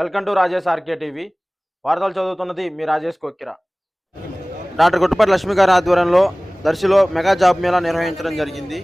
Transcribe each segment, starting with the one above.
Welcome to Rajesh RK TV. వార్తలు చదువుతున్నది మీ రాజేష్ కొక్కిరా డాక్టర్ గుట్టపల్లి లక్ష్మి గారి ఆధ్వర్యంలో దర్శిలో మెగా జాబ్ మేళా నిర్వహించడం జరిగింది.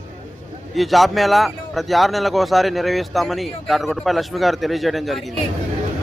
ఈ జాబ్ మేళా ప్రతి ఆరు నెలలకు ఒకసారి నిర్వహిస్తామని డాక్టర్ గుట్టపల్లి లక్ష్మి గారు తెలియజేయడం జరిగింది.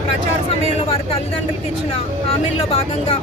ప్రచార సమయంలో వారి తల్లిదండ్రులకు ఇచ్చిన హామీల్లో భాగంగా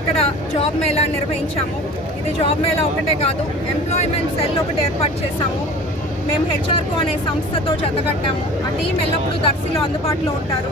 ఇక్కడ జాబ్ మేళా నిర్వహించాము. ఇది జాబ్ మేళా ఒకటే కాదు ఎంప్లాయ్మెంట్ సెల్ ఒకటి ఏర్పాటు చేశాము. మేము హెచ్ఆర్కో అనే సంస్థతో జతగట్టాము ఆ టీం ఎల్లప్పుడూ దర్శిలో అందుబాటులో ఉంటారు.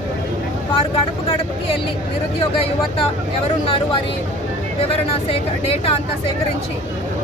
వారు గడప గడపకి వెళ్ళి నిరుద్యోగ యువత ఎవరున్నారు వారి వివరణ సేక డేటా అంతా సేకరించి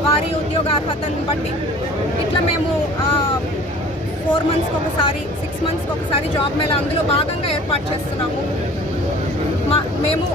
వారి ఉద్యోగ అర్హతలను బట్టి ఇట్లా మేము ఫోర్ మంత్స్కి ఒకసారి సిక్స్ మంత్స్కి ఒకసారి జాబ్ మేళ అందులో భాగంగా ఏర్పాటు చేస్తున్నాము. మా మేము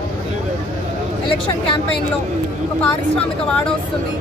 ఎలక్షన్ క్యాంపెయిన్లో ఒక పారిశ్రామిక వాడ వస్తుంది.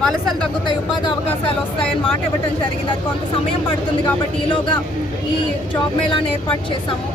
వలసలు తగ్గుతాయి ఉపాధి అవకాశాలు వస్తాయని మాట ఇవ్వటం జరిగింది. అది కొంత సమయం పడుతుంది కాబట్టి ఈలోగా ఈ జాబ్ మేళాను ఏర్పాటు చేశాము.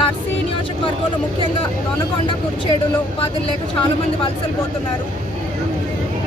దర్శి నియోజకవర్గంలో ముఖ్యంగా దొనకొండ కుర్చేడులో ఉపాధులు లేక చాలామంది వలసలు పోతున్నారు.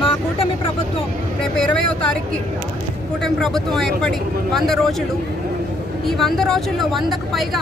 మా కూటమి ప్రభుత్వం రేపు ఇరవయో తారీఖుకి కూటమి ప్రభుత్వం ఏర్పడి వంద రోజులు. ఈ వంద రోజుల్లో వందకు పైగా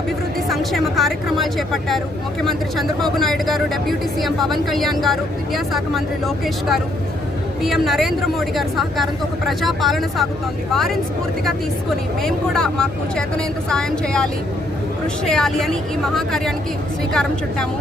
అభివృద్ధి సంక్షేమ కార్యక్రమాలు చేపట్టారు. ముఖ్యమంత్రి చంద్రబాబు నాయుడు గారు డిప్యూటీ సీఎం పవన్ కళ్యాణ్ గారు విద్యాశాఖ మంత్రి లోకేష్ గారు పీఎం నరేంద్ర మోడీ గారి సహకారంతో ఒక ప్రజా పాలన సాగుతోంది. వారిని స్ఫూర్తిగా తీసుకుని మేము కూడా మాకు చేతనేంత సాయం చేయాలి కృషి చేయాలి అని ఈ మహాకార్యానికి శ్రీకారం చుట్టాము.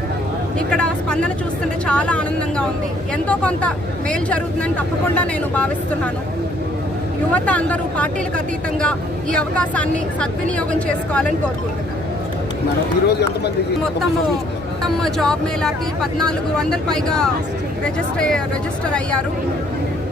ఇక్కడ స్పందన చూస్తుంటే చాలా ఆనందంగా ఉంది. ఎంతో కొంత మేలు జరుగుతుందని తప్పకుండా నేను భావిస్తున్నాను. యువత అందరూ పార్టీలకు అతీతంగా ఈ అవకాశాన్ని సద్వినియోగం చేసుకోవాలని కోరుకుంటున్నాను మొత్తము మొత్తం జాబ్ మేళాకి పద్నాలుగు వందల పైగా రిజిస్టర్ రిజిస్టర్ అయ్యారు.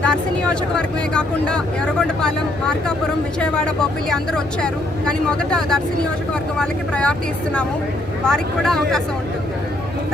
దర్శి నియోజకవర్గమే కాకుండా ఎర్రగొండపాలెం మార్కాపురం విజయవాడ బొబ్బిలి అందరూ వచ్చారు. కానీ మొదట దర్శి నియోజకవర్గం వాళ్ళకి ప్రయారిటీ ఇస్తున్నాము. వారికి కూడా అవకాశం ఉంటుంది.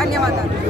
ధన్యవాదాలు.